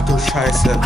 Ach du Scheiße.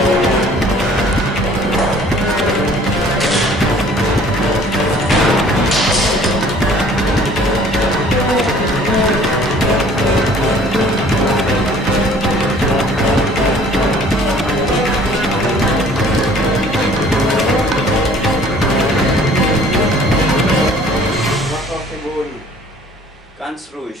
Ganz ruhig.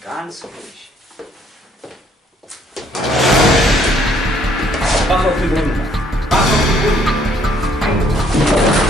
Ganz ruhig. Mach auf den Boden. Mach auf den Boden.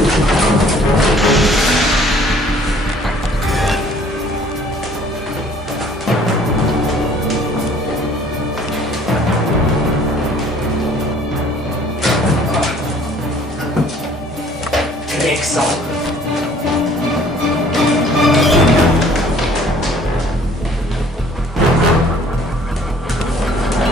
Excellent.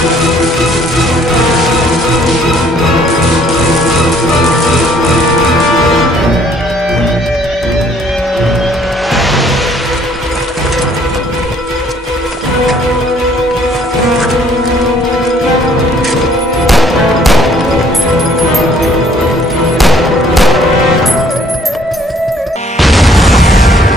We'll be right back.